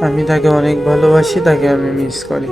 আমি তাকে অনেক ভালোবাসি, তাকে আমি মিস করি।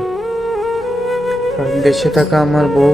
কারণ দেশে থাকা আমার বউ,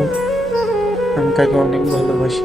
আমি তাকে অনেক ভালোবাসি।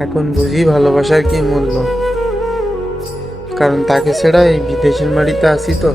এখন বুঝি ভালোবাসার কি মূল্য? কারণ তাকে ছাড়া এই বিদেশের বাড়িতে আসি তো,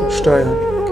কষ্ট হয় অনেক।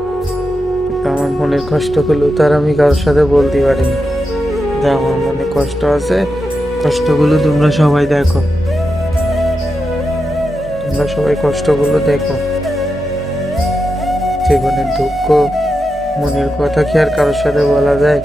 আমার মনের কষ্টগুলো তার আমি কারোর সাথে বলতে পারিনি। যে আমার মনে কষ্ট আছে, কষ্টগুলো তোমরা সবাই দেখো। তোমরা সবাই কষ্টগুলো দেখো। জীবনের দুঃখ, মনের কথা কি আর কারোর সাথে বলা যায়?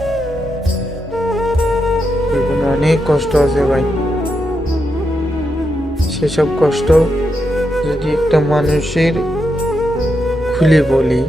জীবনে অনেক কষ্ট আছে ভাই। সেসব কষ্ট যদি একটা মানুষের খুলে বলি,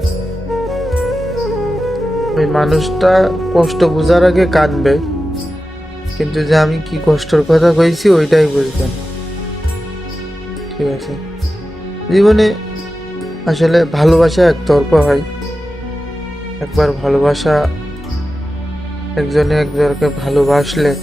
ওই মানুষটা কষ্ট বোঝার আগে কাঁদবে, কিন্তু যে আমি কি কষ্টের কথা কইছি ওইটাই বুঝবেন। ঠিক আছে? জীবনে আসলে ভালোবাসা একতরফা হয়। একবার ভালোবাসা একজনে একজনকে ভালোবাসলে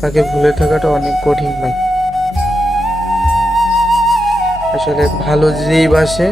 তাকে ভুলে থাকাটা অনেক কঠিন হয় আসলে ভালো যেই বাসে,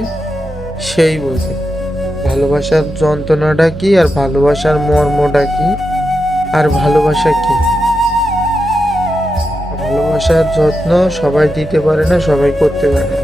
সেই বোঝে। ভালোবাসার যন্ত্রণাটা কি আর ভালোবাসার মর্মটা কি? আর ভালোবাসা কি? ভালোবাসার যত্ন সবাই দিতে পারে না, সবাই করতে পারে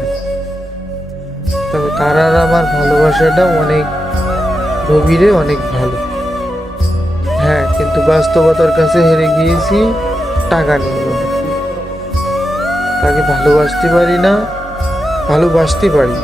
না তবে তার আর আমার ভালোবাসাটা অনেক গভীরে অনেক ভালো। হ্যাঁ কিন্তু বাস্তবতার কাছে হেরে গিয়েছি, টাকা বলে। তাকে ভালোবাসতে পারি না, ভালোবাসতে পারি।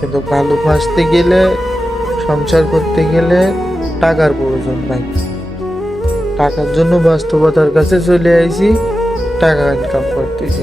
কিন্তু ভালোবাসতে গেলে, সংসার করতে গেলে টাকার প্রয়োজন নাই। টাকার জন্য বাস্তবতার কাছে চলে আইছি, টাকা ইনকাম করতেছি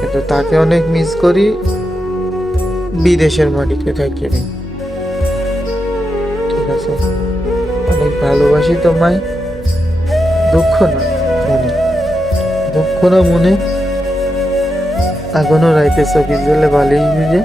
কিন্তু তাকে অনেক মিস করি বিদেশের মাটিতে থাকি আমি। ঠিক আছে? অনেক ভালোবাসি তোমায়। দুঃখ না, মনে। দুঃখ না, মনে। এখনও রাইতে চোখে জেলে ভালোই বুঝে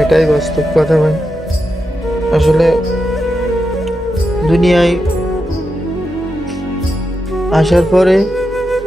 এটাই বাস্তব কথা ভাই। আসলে দুনিয়ায় আসার পরে,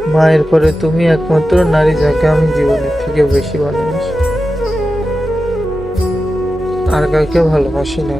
মায়ের পরে তুমি একমাত্র নারী যাকে আমি জীবনের থেকে বেশি ভালোবাসি। আর কাউকে ভালোবাসি না।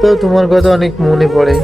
তো তোমার কথা অনেক মনে পড়ে।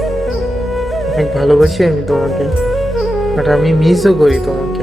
অনেক ভালোবাসি আমি তোমাকে বাট আমি মিসও করি তোমাকে।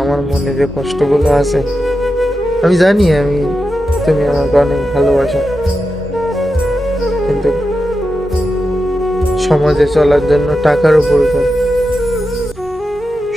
আমার মনে যে কষ্টগুলো আছে, আমি জানি আমি, তুমি আমাকে অনেক ভালোবাসো। কিন্তু সমাজে চলার জন্য টাকারও প্রয়োজন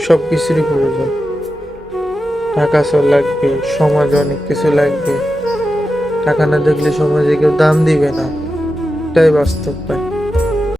সব কিছুরই প্রয়োজন। টাকা সব লাগবে, সমাজ অনেক কিছু লাগবে। টাকা না দেখলে সমাজে কেউ দাম দিবে না। এটাই বাস্তব ভাই।